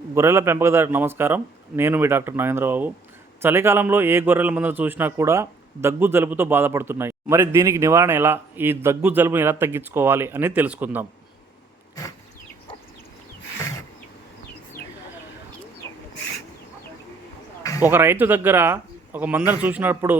గొర్రెల పెంపకదారుకు నమస్కారం. నేను మీ డాక్టర్ నాగేంద్రబాబు. చలికాలంలో ఏ గొర్రెల మందులు చూసినా కూడా దగ్గు జలుబుతో బాధపడుతున్నాయి. మరి దీనికి నివారణ ఎలా? ఈ దగ్గు జలుబును ఎలా తగ్గించుకోవాలి అనేది తెలుసుకుందాం. ఒక రైతు దగ్గర ఒక మందను చూసినప్పుడు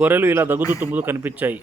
గొర్రెలు ఇలా దగ్గుతూ తుమ్ముతూ కనిపించాయి.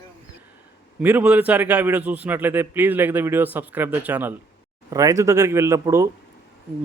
మీరు మొదటిసారిగా వీడియో చూస్తున్నట్లయితే please like the video subscribe the channel. రైతు దగ్గరికి వెళ్ళినప్పుడు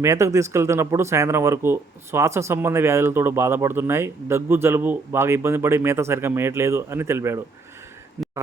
మేతకు తీసుకెళ్తున్నప్పుడు సాయంత్రం వరకు శ్వాస సంబంధ వ్యాధులతో బాధపడుతున్నాయి. దగ్గు జలుబు బాగా ఇబ్బంది పడి మేత సరిగ్గా మేయట్లేదు అని తెలిపాడు.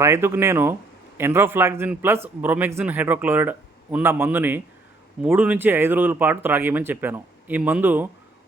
రైతుకు నేను ఎండ్రోఫ్లాక్సిన్ ప్లస్ బ్రోమెక్సిన్ హైడ్రోక్లోరైడ్ ఉన్న మందుని మూడు నుంచి ఐదు రోజుల పాటు త్రాగేయమని చెప్పాను. ఈ మందు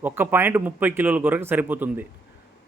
ఒక్క పాయింట్ ముప్పై కిలోల కొరకు సరిపోతుంది.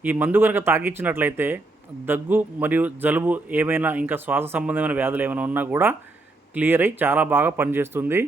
ఈ మందు కనుక తాగించినట్లయితే దగ్గు మరియు జలుబు ఏమైనా ఇంకా శ్వాస సంబంధమైన వ్యాధులు ఏమైనా ఉన్నా కూడా క్లియర్ అయ్యి చాలా బాగా పనిచేస్తుంది.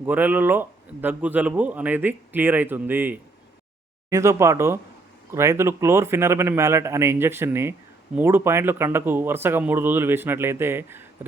గొర్రెలలో దగ్గు జలుబు అనేది క్లియర్ అవుతుంది దీనితో పాటు రైతులు క్లోర్ ఫినర్బిన్ మ్యాలెట్ అనే ఇంజెక్షన్ని మూడు పాయింట్ల కండకు వరుసగా మూడు రోజులు వేసినట్లయితే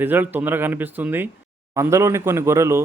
రిజల్ట్ తొందరగా కనిపిస్తుంది. అందులోని కొన్ని గొర్రెలు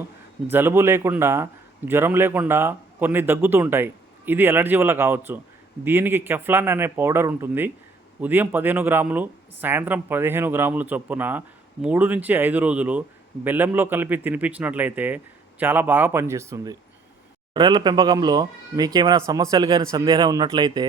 జలుబు లేకుండా జ్వరం లేకుండా కొన్ని దగ్గుతూ ఉంటాయి. ఇది ఎలర్జీ వల్ల కావచ్చు. దీనికి కెఫ్లాన్ అనే పౌడర్ ఉంటుంది. ఉదయం పదిహేను గ్రాములు సాయంత్రం పదిహేను గ్రాములు చొప్పున మూడు నుంచి ఐదు రోజులు బెల్లంలో కలిపి తినిపించినట్లయితే చాలా బాగా పనిచేస్తుంది. గొర్రెల పెంపకంలో మీకేమైనా సమస్యలు కానీ సందేహం ఉన్నట్లయితే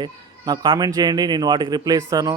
నాకు కామెంట్ చేయండి నేను వాటికి రిప్లై ఇస్తాను.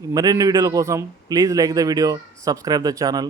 మరిన్ని వీడియోల కోసం please like the video subscribe the channel.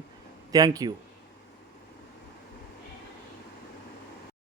Thank you.